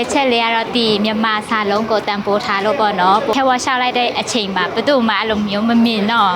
ရည်ရွယ်ချက်လေးကတော့ဒီမြန်မာစာလုံးကိုတန်ဖိုးထားလို့ပေါ့နော်ခဲဝါရှောက်လိုက်တဲ့အချိန်မှာဘယ်သူမှအဲ့လိုမျိုးမမြင်တော့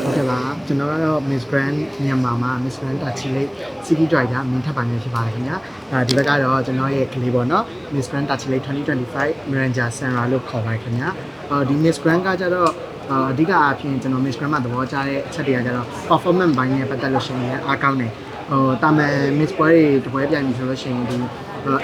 ဟုတ်ကဲ့ပါကျွန်တော်ကတော့ Miss Brand မြန်မာမှာ Miss Brand Touchlet City Driver မင်းထပ်ပိုင်းနဲ့ဖြစ်ပါတယ်ခင်ဗျာအဲဒီဘက်ကတော့ကျွန်တော်ရဲ့ကလေးပေါ့နော် Miss Brand Touchlet 2025 Manager Sandra လို့ခေါ်ပါတယ်ခင်ဗျာအော်ဒီ Miss Brand ကကျတော့ အာအဓိကအားဖြင့်ကျွန်တော် Miss Brand မှာသဘောကျတဲ့အချက်တွေကကျတော့ performance ဘိုင်းနဲ့ပတ်သက်လို့ရှိရင်အားကောင်းတယ်ဟိုတာမန် Miss ပွဲတွေတပွဲပြိုင်ပြီဆိုလို့ရှိရင်ဒီ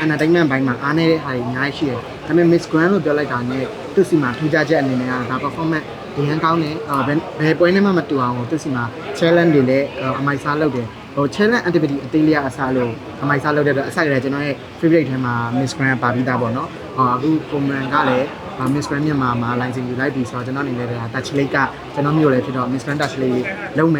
entertainment ဘိုင်းမှာအားနေတဲ့ဟာတွေအများကြီးရှိတယ်ဒါပေမဲ့ Miss Grand လို့ပြောလိုက်တာနဲ့သူ့စီမှာထူးခြားချက်အနေနဲ့ကဒါ performance ဒီဟန်ကောင်းတယ်အော်ဘယ်ဘယ်ပွဲနဲ့မှမတူအောင်သူစီမှာ challenge တွေလည်းအမိုက်စားလုပ်တယ်ဟို challenge activity အသေးလေးအစားလို့အမိုက်စားလုပ်တဲ့အတွက်အစားရကျွန်တော်ရဲ့ favorite ထဲမှာ Miss Grand ပါပြီးသားပေါ့နော်ဟောအခု Command ကလည်း Miss Grand မြန်မာမှာ license ယူလိုက်ပြီဆိုတော့ကျွန်တော်အနေနဲ့ဒါ touch late ကကျွန်တော်မျိုးလည်းဖြစ်တော့ Miss Grand touch late လုံးမ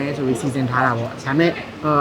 ယ်ဆိုပြီးစီစဉ်ထားတာပေါ့ဒါပေမဲ့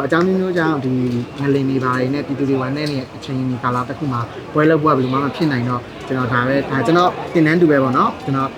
အကြောင်းမျိုးမျိုးကြောင့်ဒီငလင်နေပါတွေနဲ့ပြည်သူတွေဝမ်းနဲ့အချိန်ကြီးကာလတစ်ခုမှာပွဲလုပ်ဖို့ကဘယ်လိုမှမဖြစ်နိုင်တော့ကျွန်တော်ဒါပဲဒါကျွန်တော်တင်တန်းတူပဲပေါ့နော်ကျွန်တော်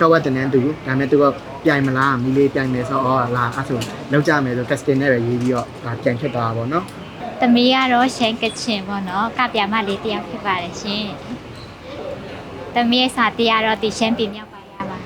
တော့ဝက်တင်တန်းတူဒါပေမဲ့သူကပြိုင်မလားမီလေးပြိုင်မယ်ဆိုတော့လာအဲ့ဆိုလောက်ကြမယ်ဆို casting နဲ့ပဲရေးပြီးတော့ဒါပြန်ဖြစ်သွားတာပေါ့နော်တမီးကတော့ရှန်ကချင်ပေါ့နော်ကပြမလေးတယောက်ဖြစ်ပါတယ်ရှင် တမီးရဲ့စာတရားတော့ဒီရှန်ပြမြောက်ပါရပါ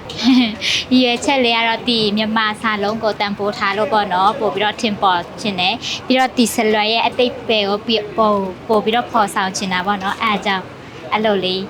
ရည်ရွယ်ချက်လေးကတော့ဒီမြန်မာစာလုံးကိုတန်ဖိုးထားလို့ပေါ့နော်ပို့ပြီးတော့ထင်ပေါ်ခြင်းနဲ့ပြီးတော့ဒီဆလွယ်ရဲ့အတိတ်ပဲကိုပြပို့ပို့ပြီးတော့ပေါ်ဆောင်ချင်တာပေါ့နော်အဲအကြောင်းအဲ့လိုလေး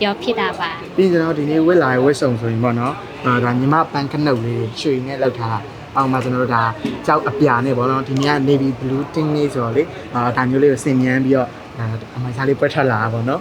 ပြောဖြစ်တာပါပြီးကျွန်တော်ဒီနေ့ဝစ်လာရဲ့ဝစ်စုံဆိုရင်ပေါ့နော်အာဒါညီမပန်းကနုတ်လေးရွှေနဲ့လောက်ထားတာအောင်မှာကျွန်တော်တို့ဒါကြောက်အပြာနဲ့ပေါ့နော်ဒီနေ့က navy blue tint လေးဆိုတော့လေအာဒါမျိုးလေးကိုဆင်မြန်းပြီးတော့ဒါအမိုင်စားလေးပွက်ထွက်လာတာပေါ့နော်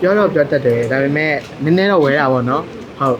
ပြောတော့ပြောတတ်တယ်ဒါပေမဲ့နည်းနည်းတော့ဝဲတာပေါ့နော်ဟုတ်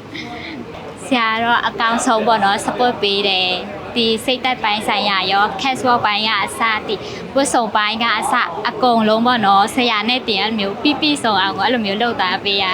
ဆရာတော့အကောင်ဆုံးပေါ့နော် support ပေးတယ်ဒီစိတ်သက်ပိုင်းဆိုင်ရာရော casual ပိုင်းကအစဒီဝတ်စုံပိုင်းကအစအကုန်လုံးပေါ့နော်ဆရာနဲ့တင်အဲ့လိုမျိုးပြပြစုံအောင်ကိုအဲ့လိုမျိုးလုပ်တာပေးရ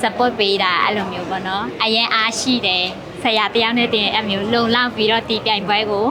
support ပေးတာအဲ့လိုမျိုးပေါ့နော်အရင်အားရှိတယ်ဆရာတယောက်နဲ့တင်အဲ့မျိုးလုံလောက်ပြီးတော့ဒီပြိုင်ပွဲကို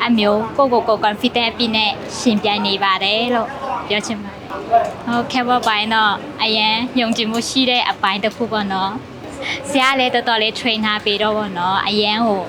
အဲ့မျိုးကိုကိုကို confident အပြည့်နဲ့ရှင်ပြိုင်နေပါတယ်လို့ပြောချင်ပါတယ် ဟုတ်ကဲ့ပါပိုင်းတော့အရင်ယုံကြည်မှုရှိတဲ့အပိုင်းတစ်ခုပေါ့နော်ဆရာလည်းတော်တော်လေး trainer ပေးတော့ပေါ့နော်အရင်ဟို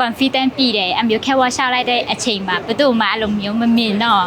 confident ပြည့်တယ်အမျိုးခဲဝါရှောက်လိုက်တဲ့အချိန်မှာဘယ်သူမှအဲ့လိုမျိုးမမြင်တော့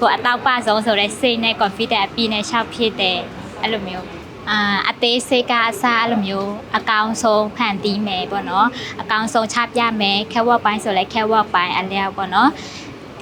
ကိုအတော့ပဆုံးဆိုတဲ့စိတ်နဲ့ confident အပြည့်နဲ့ရှောက်ဖြစ်တယ်အဲ့လိုမျိုးအာအသေးစိတ်ကအစားအဲ့လိုမျိုးအကောင်ဆုံးဖန်တီးမယ်ပေါ့နော်အကောင်ဆုံးချပြမယ်ခဲဝါပိုင်းဆိုလဲခဲဝါပိုင်းအလျောက်ပေါ့နော်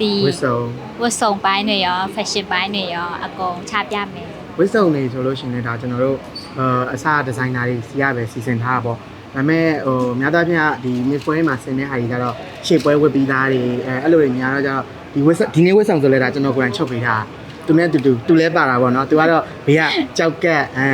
ဒီဝစ်စုံဝတ်စုံပိုင်းတွေရော fashion ပိုင်းတွေရောအကုန်ချပြမယ်ဝစ်စုံနေဆိုလို့ရှိရင်ဒါကျွန်တော်တို့အာအစားဒီဇိုင်နာတွေစီရပဲစီစဉ်ထားတာပေါ့ဒါပေမဲ့ဟိုများသောအားဖြင့်ကဒီ miss ပွဲမှာဆင်တဲ့ဟာကြီးကတော့ရှေ့ပွဲဝတ်ပြီးသားတွေအဲအဲ့လိုတွေများတော့ကျတော့ဒီဝစ်ဒီနေ့ဝစ်ဆောင်ဆိုလဲဒါကျွန်တော်ကိုယ်တိုင်ချုပ်ပေးထားသူနဲ့တူတူသူလဲပါတာပေါ့နော်သူကတော့ဘေးကကြောက်ကက်အဲ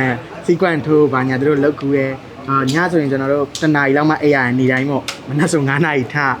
sequence ထိုးဘာညာသူတို့လောက်ကူရဲအာညဆိုရင်ကျွန်တော်တို့တနားရီလောက်မှအိပ်ရရင်နေတိုင်းပေါ့မနက်ဆို9နာရီထား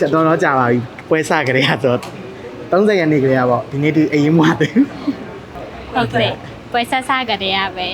တော်တော်ကြာပါပြီ ပွဲစကြတဲ့ဆိုတော့30ရက်နေ့ကလေးကပေါ့ဒီနေ့ဒီအိမ်မွားတယ်ဟုတ်ကဲ့ပွဲဆက်ဆက်ကြတဲ့ရပဲ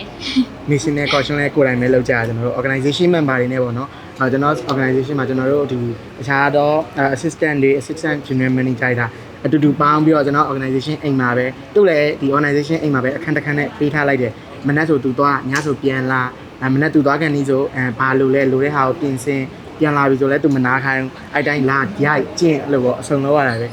national caution လဲကိုယ်တိုင်ပဲလုပ်ကြတာကျွန်တော်တို့ organization member တွေနဲ့ပေါ့နော်အဲကျွန်တော် organization မှာကျွန်တော်တို့ဒီတခြားတော့ assistant တွေ assistant general manager တွေဒါအတူတူပေါင်းပြီးတော့ကျွန်တော် organization အိမ်မှာပဲသူ့လည်းဒီ organization အိမ်မှာပဲအခန်းတစ်ခန်းနဲ့ပေးထားလိုက်တယ်မနက်ဆိုသူသွားညဆိုပြန်လာအဲမနက်သူသွားကန်ဒီဆိုအဲဘာလို့လဲလိုတဲ့ဟာကိုပြင်ဆင် ပြန်လာပြီဆိုလဲသူမနာခိုင်းအဲ့တိုင်းလာရိုက်ကျင့်အဲ့လိုပေါ့အစုံလောက်ရတာပဲ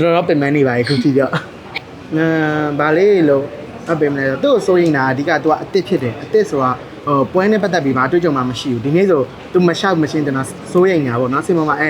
တော်တော်ပင်မနေပါရဲ့ခုကြည့်တော့အဲဗာလေးလို့အပင်မလဲသူ့ကိုစိုးရင်တာအဓိကသူကအစ်စ်ဖြစ်တယ်အစ်စ်ဆိုတာဟိုပွဲနဲ့ပတ်သက်ပြီးဘာတွေ့ကြုံမှမရှိဘူးဒီနေ့ဆိုသူမလျှောက်မရှင်းကျွန်တော်စိုးရင်တာပေါ့နော်စင်မမအဲ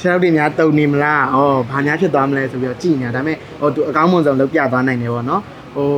ရှောက်တွေများတုံနေမလားဩဘာများဖြစ်သွားမလဲဆိုပြီးတော့ကြည်နေတာဒါပေမဲ့ဟိုသူအကောင်းမွန်ဆုံးလုပ်ပြသွားနိုင်တယ်ပေါ့နော်ဟို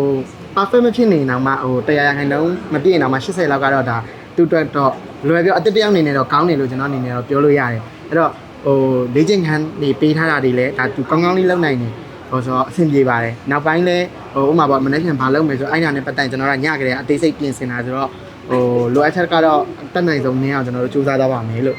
perfect မဖြစ်နေအောင်မှဟိုတရားရခိုင်တုံးမပြည့်နေအောင်မှ80လောက်ကတော့ဒါ သူ့အတွက်တော့လွယ်ပြောအစ်စ်တယောက်အနေနဲ့တော့ကောင်းတယ်လို့ကျွန်တော်အနေနဲ့တော့ပြောလို့ရတယ်အဲ့တော့ဟိုလေ့ကျင့်ခန်းနေပေးထားတာတွေလည်းဒါသူကောင်းကောင်းလေးလုပ်နိုင်တယ်ဟိုဆိုတော့အဆင်ပြေပါတယ်နောက်ပိုင်းလဲဟိုဥမာပေါ့မနေ့ကဘာလုပ်မယ်ဆိုအဲ့ဒါနဲ့ပတ်သက်ကျွန်တော်ကညကလေးအသေးစိတ်ပြင်ဆင်တာဆိုတော့ဟိုလိုအပ်ချက်ကတော့တက်နိုင်ဆုံးနည်းအောင်ကျွန်တော်တို့စူးစမ်းသွားပါမယ်လို့